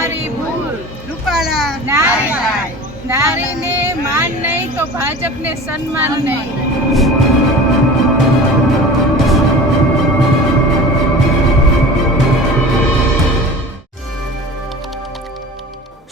મારી ભૂલ. રૂપાલા નારી. નારીને માન નહીં તો ભાજપને સન્માન નહીં.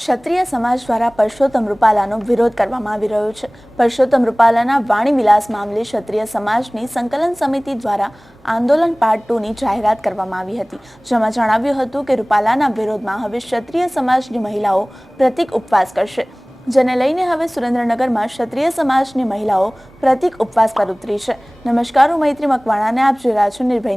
ક્ષત્રિય સમાજ દ્વારા પરસોત્તમ રૂપાલાનો વિરોધ કરવામાં આવી રહ્યો છે. પરસોત્તમ રૂપાલાના વાણી વિલાસ મામલે ક્ષત્રિય સમાજની સંકલન સમિતિ દ્વારા આંદોલન પાર્ટ ટુની જાહેરાત કરવામાં આવી હતી. જેમાં જણાવ્યું હતું કે રૂપાલાના વિરોધમાં હવે ક્ષત્રિય સમાજની મહિલાઓ પ્રતિક ઉપવાસ કરશે. જેને લઈને હવે સુરેન્દ્રનગરમાં ક્ષત્રિય સમાજની મહિલાઓ પ્રતિક ઉપવાસ પર ઉતરી છે. નમસ્કાર, હું મૈત્રી મકવાણાને આપ જોઈ રહ્યા છો નિર્ભય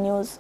ન્યૂઝ.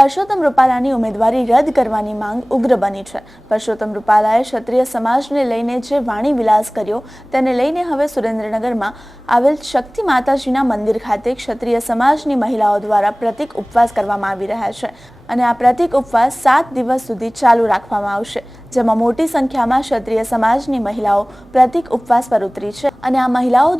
પરસોત્તમ રૂપાલાની ઉમેદવારી રદ કરવાની માંગ ઉગ્ર બની છે. પરસોત્તમ રૂપાલાએ ક્ષત્રિય સમાજને લઈને જે વાણી વિલાસ કર્યો, તેને લઈને હવે સુરેન્દ્રનગરમાં આવેલ શક્તિ માતાજીના મંદિર ખાતે ક્ષત્રિય સમાજની મહિલાઓ દ્વારા પ્રતિક ઉપવાસ કરવામાં આવી રહ્યા છે. અને આ પ્રતિક ઉપવાસ સાત દિવસ સુધી ચાલુ રાખવામાં આવશે, જેમાં મોટી સંખ્યામાં ક્ષત્રિય સમાજની મહિલાઓ પ્રતિક ઉપવાસ પર ઉતરી છે અને આ મહિલાઓ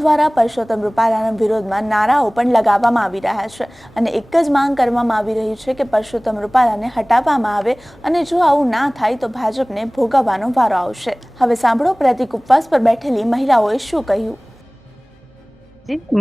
દ્વારા પરસોત્તમ રૂપાલાના વિરોધમાં નારાઓ પણ લગાવવામાં આવી રહ્યા છે. અને એક જ માંગ કરવામાં આવી રહી છે કે પરસોત્તમ રૂપાલાને હટાવવામાં આવે અને જો આવું ના થાય તો ભાજપને ભોગવવાનો વારો આવશે. હવે સાંભળો પ્રતિક ઉપવાસ પર બેઠેલી મહિલાઓએ શું કહ્યું?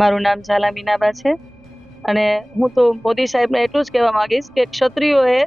મારું નામ ઝાલા મીનાબા છે. અને હું તો મોદી સાહેબને એટલું જ કહેવા માંગીશ કે ક્ષત્રિયોએ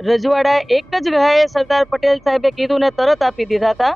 રજવાડા એક જ ગાયે સરદાર પટેલ સાહેબે કીધું ને તરત આપી દીધા હતા.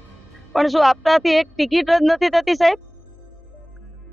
પણ શું આપણાથી એક ટિકિટ જ નથી થતી સાહેબ?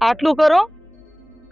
આટલું કરો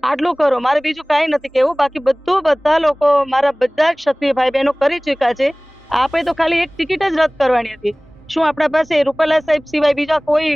આટલું કરો. મારે બીજું કાંઈ નથી કહેવું. બાકી બધું બધા લોકો, મારા બધા ક્ષત્રિય ભાઈ બહેનો કરી ચૂક્યા છે. આપે તો ખાલી એક ટિકિટ જ રદ કરવાની હતી. શું આપણા પાસે રૂપાલા સાહેબ સિવાય બીજા કોઈ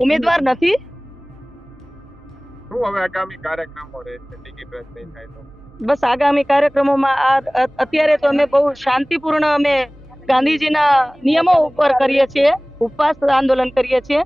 ઉમેદવાર નથી? શું હવે આગામી કાર્યક્રમો રહેશે? ટિકિટ રદ નહીં થાય તો? બસ આગામી કાર્યક્રમોમાં આ અત્યારે તો અમે બહુ શાંતિપૂર્ણ અમે ગાંધીજીના નિયમો ઉપર કરીએ છીએ ઉપવાસ આંદોલન કરીએ છીએ.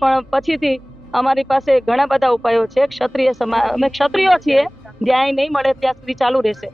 પણ પછીથી અમારી પાસે ઘણા બધા ઉપાયો છે. ક્ષત્રિય સમાજ અમે ક્ષત્રિયો છીએ. ન્યાય નહીં મળે ત્યાં સુધી ચાલુ રહેશે.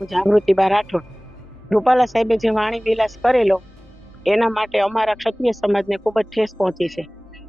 જાગૃતિબા રાઠોડ. રૂપાલા સાહેબે જે વાણી વિલાસ કરેલો એના માટે અમારા ક્ષત્રિય સમાજને ખૂબ જ ઠેસ પહોંચી છે.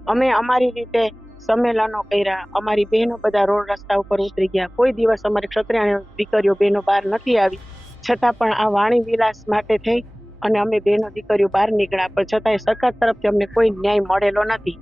અમે અમારી રીતે સંમેલનો કર્યા. અમારી બહેનો બધા રોડ રસ્તા ઉપર ઉતરી ગયા. કોઈ દિવસ અમારી ક્ષત્રિય દીકરીઓ, બહેનો બહાર નથી આવી. છતાં પણ આ વાણી વિલાસ માટે થઈ અને અમે બહેનો, દીકરીઓ બહાર નીકળ્યા. પણ છતાંય સરકાર તરફથી અમને કોઈ ન્યાય મળેલો નથી.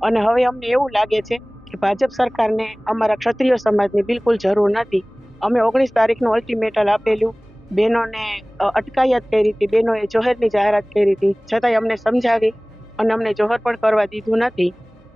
અને હવે અમને એવું લાગે છે કે ભાજપ સરકારને અમારા ક્ષત્રિય સમાજની બિલકુલ જરૂર નથી. અમે ઓગણીસ તારીખનું અલ્ટિમેટલ આપેલું. બહેનોને અટકાયત કરી હતી. બહેનોએ જોહરની જાહેરાત કરી હતી. છતાંય અમને સમજાવી અને અમને જોહર પણ કરવા દીધું નથી.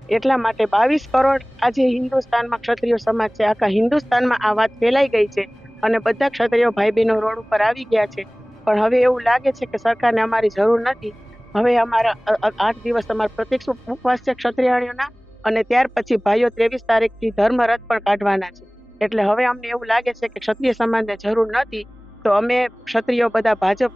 એટલા માટે બાવીસ કરોડ આજે હિન્દુસ્તાનમાં ક્ષત્રિય સમાજ છે. આખા હિન્દુસ્તાનમાં આ વાત ફેલાઈ ગઈ છે અને બધા ક્ષત્રિય ભાઈ બહેનો રોડ ઉપર આવી ગયા છે. પણ હવે એવું લાગે છે કે સરકારને અમારી જરૂર નથી. હવે અમારા આઠ દિવસ અમારા પ્રત્યક્ષ ઉપવાસ છે ક્ષત્રિયાણીઓના અને ત્યાર પછી ભાઈઓ ત્રેવીસ તારીખથી ધર્મરથ પણ કાઢવાના છે. એટલે હવે અમને એવું લાગે છે કે ક્ષત્રિય સમાજને જરૂર નથી. તો અમે ક્ષત્રિયો બધા ભાજપ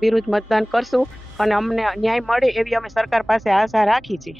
વિરુદ્ધ મતદાન કરશું અને અમને ન્યાય મળે એવી અમે સરકાર પાસે આશા રાખી છે.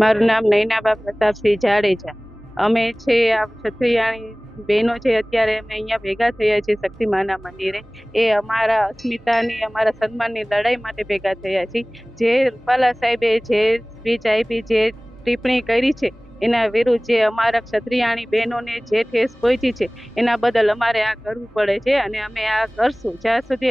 મારું નામ નૈનાબા પ્રતાપસિંહ જાડેજા. અમે છે આ ક્ષત્રિયાણી બહેનો છે, અત્યારે અમે અહીંયા ભેગા થયા છીએ શક્તિમાના મંદિરે. એ અમારા અસ્મિતાની, અમારા સન્માનની લડાઈ માટે ભેગા થયા છીએ. જે રૂપાલા સાહેબે જે સ્પીચ આપી, જે ટિપ્પણી કરી છે, એના વિરુદ્ધ જે અમારા ક્ષત્રિયાણી બહેનોને જે ઠેસ પહોંચી છે, એના બદલ અમારે આ કરવું પડે છે અને અમે આ કરશું. જ્યાં સુધી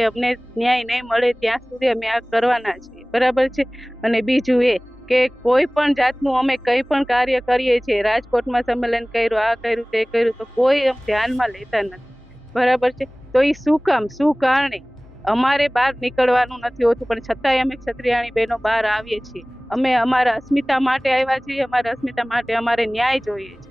અમને ન્યાય નહીં મળે, ત્યાં સુધી અમે આ કરવાના છીએ. બરાબર છે? અને બીજું એ કે કોઈ પણ જાતનું અમે કંઈ પણ કાર્ય કરીએ છીએ, રાજકોટમાં સંમેલન કર્યું, આ કર્યું, તે કર્યું, તો કોઈ એમ ધ્યાનમાં લેતા નથી. બરાબર છે? તો એ શું કામ? શું કારણે? અમારે બહાર નીકળવાનું નથી હોતું, પણ છતાંય અમે ક્ષત્રિયાણી બહેનો બહાર આવીએ છીએ. અમે અમારા અસ્મિતા માટે આવ્યા છીએ, અમારા અસ્મિતા માટે અમારે ન્યાય જોઈએ છે.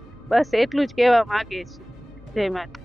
બસ એટલું જ કહેવા માગીએ છીએ. જય માતા